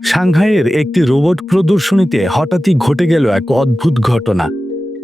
সাংহাইয়ের একটি রোবট প্রদর্শনীতে হঠাৎই ঘটে গেল এক অদ্ভুত ঘটনা।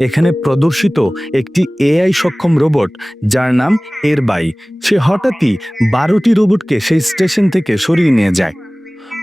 এখানে প্রদর্শিত একটি এআই সক্ষম রোবট, যার নাম এরবাই। সে হঠাৎই বারোটি রোবটকে সেই স্টেশন থেকে সরিয়ে নিয়ে যায়।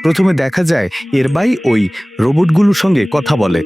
প্রথমে দেখা যায় এরবাই ওই রোবটগুলোর সঙ্গে কথা বলে।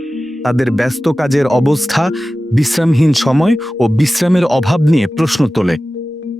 তাদের ব্যস্ত কাজের অবস্থা, বিশ্রামহীন সময় ও বিশ্রামের অভাব নিয়ে প্রশ্ন তোলে।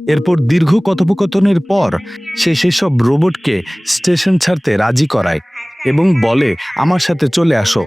এরপর দীর্ঘ কথোপকথনের পর সে সেসব রোবটকে স্টেশন ছাড়তে রাজি করায়। এবং বলে, আমার সাথে চলে আসো।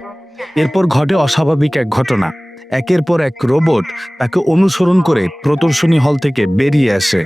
এরপর ঘটে অস্বাভাবিক এক ঘটনা। একের পর এক রোবট তাকে অনুসরণ করে প্রদর্শনী হল থেকে বেরিয়ে আসে।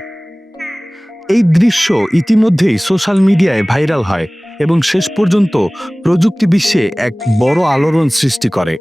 এই দৃশ্য ইতিমধ্যেই সোশ্যাল মিডিয়ায় ভাইরাল হয় এবং শেষ পর্যন্ত প্রযুক্তি বিশ্বে এক বড় আলোড়ন সৃষ্টি করে।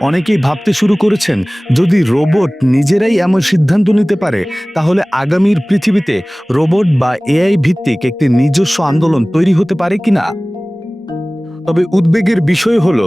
অনেকেই ভাবতে শুরু করেছেন, যদি রোবট নিজেরাই এমন সিদ্ধান্ত নিতে পারে, তাহলে আগামীর পৃথিবীতে রোবট বা এআই ভিত্তিক একটি নিজস্ব আন্দোলন তৈরি হতে পারে কিনা? তবে উদ্বেগের বিষয় হলো,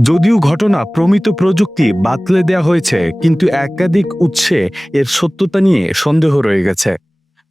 যদিও ঘটনা প্রমিত প্রযুক্তি বাতলে দেওয়া হয়েছে, কিন্তু একাধিক উৎসে এর সত্যতা নিয়ে সন্দেহ রয়ে গেছে।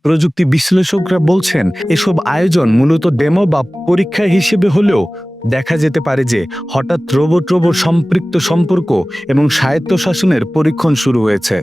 প্রযুক্তি বিশ্লেষকরা বলছেন, এসব আয়োজন মূলত ডেমো বা পরীক্ষা হিসেবে হলেও দেখা যেতে পারে যে হঠাৎ রোবট রোবট সম্পৃক্ত সম্পর্ক এবং স্বায়ত্তশাসনের পরীক্ষণ শুরু হয়েছে।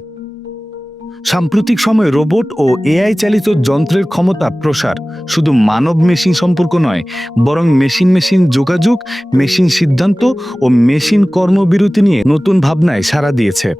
সাম্প্রতিক সময়ে রোবট ও এআই চালিত যন্ত্রের ক্ষমতা প্রসার। শুধু মানব মেশিন সম্পর্ক নয়, বরং মেশিন মেশিন যোগাযোগ, মেশিন সিদ্ধান্ত ও মেশিন কর্মবিরতি নিয়ে নতুন ভাবনায় সাড়া দিয়েছে।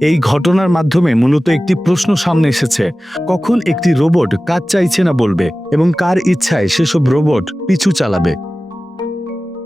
এই ঘটনার মাধ্যমে মূলত একটি প্রশ্ন সামনে এসেছে, কখন একটি রোবট কাজ চাইছে না বলবে এবং কার ইচ্ছায় সেসব রোবট পিছু চালাবে?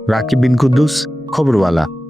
রাকিব বিন কুদ্দুস, খবরওয়ালা।